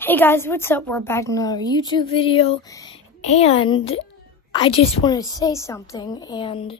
Hey guys, what's up? We're back in another YouTube video, and I just want to say something. And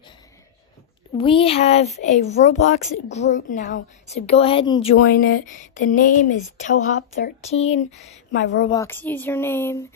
we have a Roblox group now, so go ahead and join it. The name is Tohop13, my Roblox username,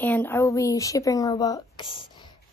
and I will be shipping Robux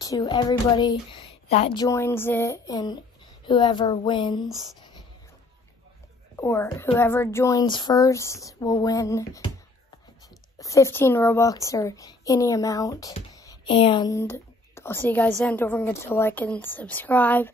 to everybody that joins it and whoever wins or whoever joins first will win 15 Robux or any amount. And I'll see you guys then. Don't forget to like and subscribe.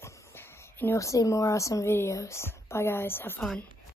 And you'll see more awesome videos. Bye, guys. Have fun.